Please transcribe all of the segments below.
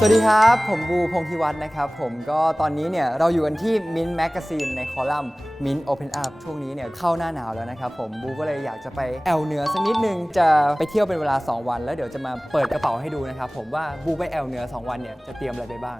สวัสดีครับ ผมบูพงษ์พิวัฒน์นะครับผมก็ตอนนี้เนี่ยเราอยู่กันที่ Mint Magazine ในคอลัมน์ Mint Open Up ช่วงนี้เนี่ยเข้าหน้าหนาวแล้วนะครับผมบูก็เลยอยากจะไปแอวเหนือสักนิดนึงจะไปเที่ยวเป็นเวลา 2 วัน แล้วเดี๋ยวจะมาเปิดกระเป๋าให้ดูนะครับผมว่าบูไปแอวเหนือ 2 วันเนี่ยจะเตรียมอะไรไปบ้าง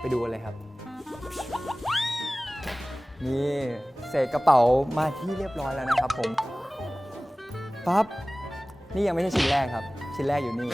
ไปดูกันเลยครับ นี่เศษกระเป๋ามาที่เรียบร้อยแล้วนะครับผมปั๊บนี่ยังไม่ใช่ชิ้นแรกครับ ชิ้นแรกอยู่นี่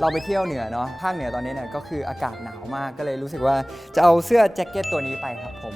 เราไปเที่ยวเหนือเนาะภาคเหนือตอนนี้เนี่ยก็คืออากาศหนาวมากก็เลยรู้สึกว่าจะเอาเสื้อแจ็คเก็ตตัวนี้ไปครับผม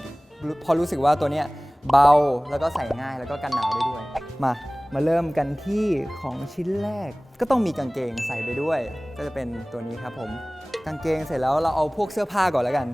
พอรู้สึกว่าตัวเนี้ยเบาแล้วก็ใส่ง่ายแล้วก็กันหนาวได้ด้วย มามาเริ่มกันที่ของชิ้นแรก ก็ต้องมีกางเกงใส่ไปด้วย ก็จะเป็นตัวนี้ครับผมกางเกงเสร็จแล้วเราเอาพวกเสื้อผ้าก่อนแล้วกัน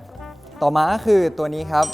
ต่อมาก็คือตัวนี้ครับ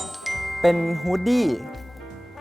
เป็นฮูดดี้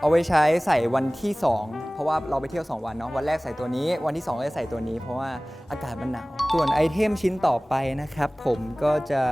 เอาไว้ใช้ใส่วันที่ 2 เพราะว่าเราไปเที่ยว 2 วันเนาะวันแรกใส่ตัวนี้ วันที่ 2 ก็จะใส่ตัวนี้ เพราะว่าอากาศมันหนาว ส่วนไอเทมชิ้นต่อไปนะครับ ผมก็จะ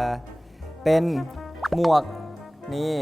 เป็นหมวกนี่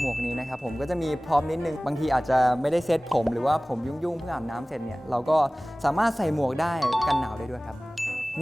หมวกนี้นะครับผมก็จะมีพร้อมนิดนึง บางทีอาจจะไม่ได้เซตผมหรือว่าผมยุ่งๆเพื่ออาบน้ำเสร็จเนี่ยเราก็สามารถใส่หมวกได้กันหนาวได้ด้วยครับ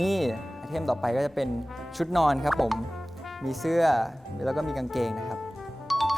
นี่ไอเทมต่อไปก็จะเป็นชุดนอนครับผมมีเสื้อแล้วก็มีกางเกงนะครับ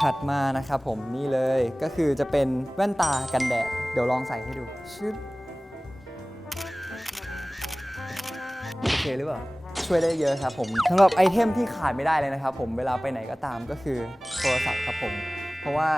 ถัดมานะครับผมนี่เลยก็คือจะเป็นแว่นตากันแดด เดี๋ยวลองใส่ให้ดูชึบโอเคหรือเปล่าช่วยได้เยอะครับผมสำหรับไอเทมที่ขาดไม่ได้เลยนะครับผมเวลาไปไหนก็ตามก็คือโทรศัพท์ครับผม เพราะว่า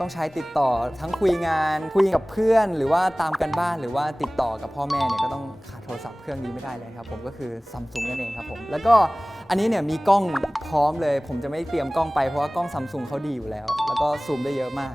ต้องใช้ติดต่อทั้งคุยงานคุยกับเพื่อน หรือว่าตามกันบ้านหรือว่าติดต่อกับพ่อแม่เนี่ยก็ต้องขาดโทรศัพท์เครื่องนี้ไม่ได้เลยครับผมก็คือซัมซุงนั่นเองครับผมแล้วก็อันนี้เนี่ยมีกล้องพร้อมเลย ผมจะไม่เตรียมกล้องไปเพราะว่ากล้องซัมซุงเขาดีอยู่แล้ว แล้วก็ซูมได้เยอะมาก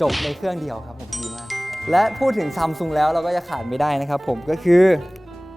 จบในเครื่องเดียวครับผมดีมาก และพูดถึงซัมซุงแล้วเราก็จะขาดไม่ได้นะครับผมก็คือ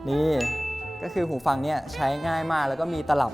นี่ก็คือหูฟังเนี่ยใช้ง่ายมากแล้วก็มีตลับ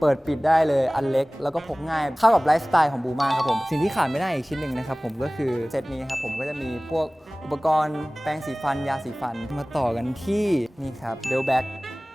เปิดปิดได้เลยอันเล็ก แล้วก็พกง่าย เข้ากับไลฟ์สไตล์ของบูมากครับผม สิ่งที่ขาดไม่ได้อีกชิ้นหนึ่งนะครับผมก็คือเซตนี้ครับผมก็จะมีพวกอุปกรณ์แปรงสีฟันยาสีฟันมาต่อกันที่นี่ครับเบลแบ็ก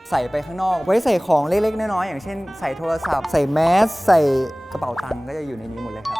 ใส่ไปข้างนอก ไว้ใส่ของเล็กๆ น้อยๆอย่างเช่นใส่โทรศัพท์ ใส่แมสใส่กระเป๋าตังค์ก็จะอยู่ในนี้หมดเลยครับ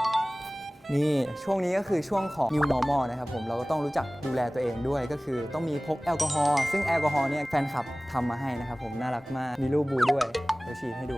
นี่ช่วงนี้ก็คือช่วงของ new normal นะครับผมเราก็ต้องรู้จักดูแลตัวเองด้วย ก็คือต้องมีพกแอลกอฮอล์ซึ่งแอลกอฮอล์เนี่ยแฟนคลับทำมาให้นะครับผมน่ารักมากมีรูปบูด้วยเดี๋ยวฉีดให้ดู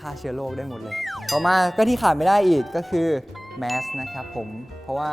ฆ่าเชื้อโรคได้หมดเลย ต่อมาก็ที่ขาดไม่ได้อีกก็คือแมสนะครับผม เพราะว่า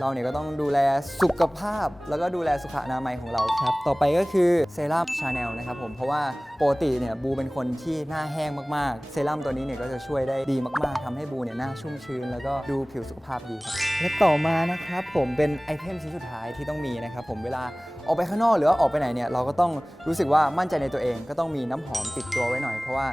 เราเนี่ยก็ต้องดูแลสุขภาพ แล้วก็ดูแลสุขอนามัยของเราครับ ต่อไปก็คือเซรั่มชาแนลนะครับผม เพราะว่าปกติเนี่ยบูเป็นคนที่หน้าแห้งมากๆ เซรั่มตัวนี้เนี่ยก็จะช่วยได้ดีมากๆทำให้บูเนี่ยหน้าชุ่มชื้น แล้วก็ดูผิวสุขภาพดีครับ และต่อมานะครับผมเป็นไอเทมชิ้นสุดท้ายที่ต้องมีนะครับผมเวลาออกไปข้างนอกหรือว่าออกไปไหนเนี่ยเราก็ต้องรู้สึกว่ามั่นใจในตัวเอง ก็ต้องมีน้ำหอมติดตัวไว้หน่อยเพราะว่า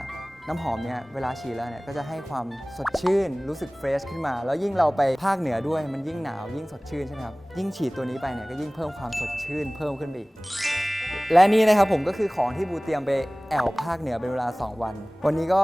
น้ำหอมเนี่ยเวลาฉีดแล้วเนี่ยก็จะให้ความสดชื่นรู้สึกเฟรชขึ้นมา แล้วยิ่งเราไปภาคเหนือด้วยมันยิ่งหนาวยิ่งสดชื่นใช่ไหมครับยิ่งฉีดตัวนี้ไปเนี่ยก็ยิ่งเพิ่มความสดชื่นเพิ่มขึ้นไปอีกและนี่นะครับผมก็คือของที่บูเตรียมไปแอวภาคเหนือเป็นเวลา 2 วัน วันนี้ก็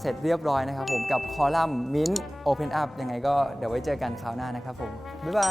เสร็จเรียบร้อยนะครับผมกับคอลัมน์มิ้นโอเพนอัพยังไงก็เดี๋ยวไว้เจอกันคราวหน้านะครับผม บ๊ายบา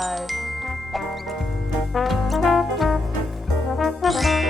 ย